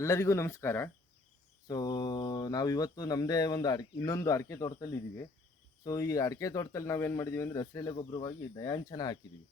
ಎಲ್ಲರಿಗೂ ನಮಸ್ಕಾರ. ಸೊ ನಾವು ಇವತ್ತು ನಮ್ಮದೇ ಒಂದು ಅಡಿಕೆ ಇನ್ನೊಂದು ಅಡಿಕೆ ತೋಟದಲ್ಲಿ ಇದ್ದೀವಿ ಸೊ ಈ ಅಡಿಕೆ ತೋಟದಲ್ಲಿ ನಾವೇನು ಮಾಡಿದ್ದೀವಿ ಅಂದರೆ ಹಸಿರೆಲೆ ಗೊಬ್ಬರವಾಗಿ ದಯಾಂಚನ ಹಾಕಿದ್ದೀವಿ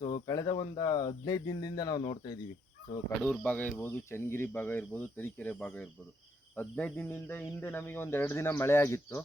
ಸೊ ಕಳೆದ ಒಂದು ಹದಿನೈದು ದಿನದಿಂದ ನಾವು ನೋಡ್ತಾ ಇದ್ದೀವಿ ಸೊ ಕಡೂರು ಭಾಗ ಇರ್ಬೋದು, ಚನ್ನಗಿರಿ ಭಾಗ ಇರ್ಬೋದು, ತರೀಕೆರೆ ಭಾಗ ಇರ್ಬೋದು. ಹದಿನೈದು ದಿನದಿಂದ ಹಿಂದೆ ನಮಗೆ ಒಂದು ಎರಡು ದಿನ ಮಳೆ ಆಗಿತ್ತು.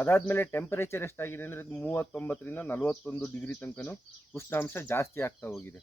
ಅದಾದಮೇಲೆ ಟೆಂಪರೇಚರ್ ಎಷ್ಟಾಗಿದೆ ಅಂದರೆ ಮೂವತ್ತೊಂಬತ್ತರಿಂದ ನಲವತ್ತೊಂದು ಡಿಗ್ರಿ ತನಕನೂ ಉಷ್ಣಾಂಶ ಜಾಸ್ತಿ ಆಗ್ತಾ ಹೋಗಿದೆ.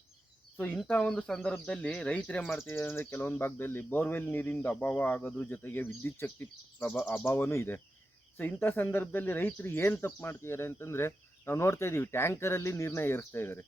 ಸೊ ಇಂಥ ಒಂದು ಸಂದರ್ಭದಲ್ಲಿ ರೈತರು ಮಾಡ್ತಿದ್ದಾರೆ ಅಂದರೆ ಕೆಲವೊಂದು ಭಾಗದಲ್ಲಿ ಬೋರ್ವೆಲ್ ನೀರಿಂದ ಅಭಾವ ಆಗೋದ್ರ ಜೊತೆಗೆ ವಿದ್ಯುತ್ ಶಕ್ತಿ ಪ್ರಭಾ, ಅಭಾವನೂ ಇದೆ. ಸೊ ಇಂಥ ಸಂದರ್ಭದಲ್ಲಿ ರೈತರು ಏನು ತಪ್ಪು ಮಾಡ್ತಿದ್ದಾರೆ ಅಂತಂದರೆ ನಾವು ನೋಡ್ತಾ ಇದ್ದೀವಿ ಟ್ಯಾಂಕರಲ್ಲಿ ನೀರನ್ನ ಏರಿಸ್ತಾ ಇದ್ದಾರೆ.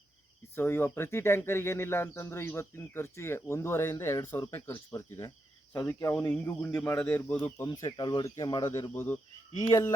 ಸೊ ಇವಾಗ ಪ್ರತಿ ಟ್ಯಾಂಕರಿಗೆ ಏನಿಲ್ಲ ಅಂತಂದ್ರೆ ಇವತ್ತಿನ ಖರ್ಚು ಒಂದೂವರೆಯಿಂದ ಎರಡು ಸಾವಿರ ರೂಪಾಯಿ ಖರ್ಚು ಬರ್ತಿದೆ. ಸೊ ಅದಕ್ಕೆ ಅವನು ಇಂಗು ಗುಂಡಿ ಮಾಡೋದೇ ಇರ್ಬೋದು, ಪಂಪ್ ಸೆಟ್ ಅಳವಡಿಕೆ ಮಾಡೋದೇ ಇರ್ಬೋದು, ಈ ಎಲ್ಲ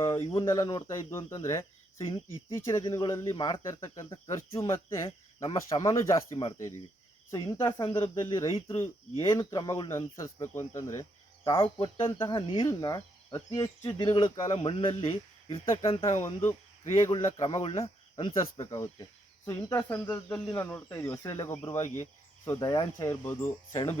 ಇವನ್ನೆಲ್ಲ ನೋಡ್ತಾ ಇದ್ದು ಅಂತಂದರೆ ಸೊ ಇತ್ತೀಚಿನ ದಿನಗಳಲ್ಲಿ ಮಾಡ್ತಾ ಇರ್ತಕ್ಕಂಥ ಖರ್ಚು ಮತ್ತು ನಮ್ಮ ಶ್ರಮನೂ ಜಾಸ್ತಿ ಮಾಡ್ತಾ ಇದ್ದೀವಿ. ಸೊ ಇಂಥ ಸಂದರ್ಭದಲ್ಲಿ ರೈತರು ಏನು ಕ್ರಮಗಳನ್ನ ಅನುಸರಿಸ್ಬೇಕು ಅಂತಂದರೆ, ತಾವು ಕೊಟ್ಟಂತಹ ನೀರನ್ನ ಅತಿ ಹೆಚ್ಚು ದಿನಗಳ ಕಾಲ ಮಣ್ಣಲ್ಲಿ ಇರ್ತಕ್ಕಂತಹ ಒಂದು ಕ್ರಿಯೆಗಳನ್ನ ಕ್ರಮಗಳನ್ನ ಅನುಸರಿಸ್ಬೇಕಾಗುತ್ತೆ. ಸೊ ಇಂಥ ಸಂದರ್ಭದಲ್ಲಿ ನಾವು ನೋಡ್ತಾ ಇದ್ದೀವಿ, ಹಸಿರೆಲೆ ಗೊಬ್ಬರವಾಗಿ ಸೊ ದಯಾಂಚ ಇರ್ಬೋದು, ಸೆಣಬು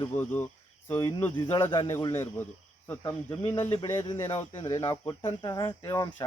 ಇರ್ಬೋದು ಸೊ ಇನ್ನು ದ್ವಿದಳ ಧಾನ್ಯಗಳನ್ನ ಇರ್ಬೋದು. ಸೊ ತಮ್ಮ ಜಮೀನಲ್ಲಿ ಬೆಳೆಯೋದ್ರಿಂದ ಏನಾಗುತ್ತೆ ಅಂದರೆ, ನಾವು ಕೊಟ್ಟಂತಹ ತೇವಾಂಶ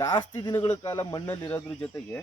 ಜಾಸ್ತಿ ದಿನಗಳ ಕಾಲ ಮಣ್ಣಲ್ಲಿ ಇರೋದ್ರ ಜೊತೆಗೆ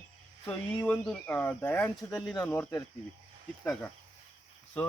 ಸೊ ಈ ಒಂದು ದಯಾಂಶದಲ್ಲಿ ನಾವು ನೋಡ್ತಾ ಇರ್ತೀವಿ. ಕಿತ್ತಾಗ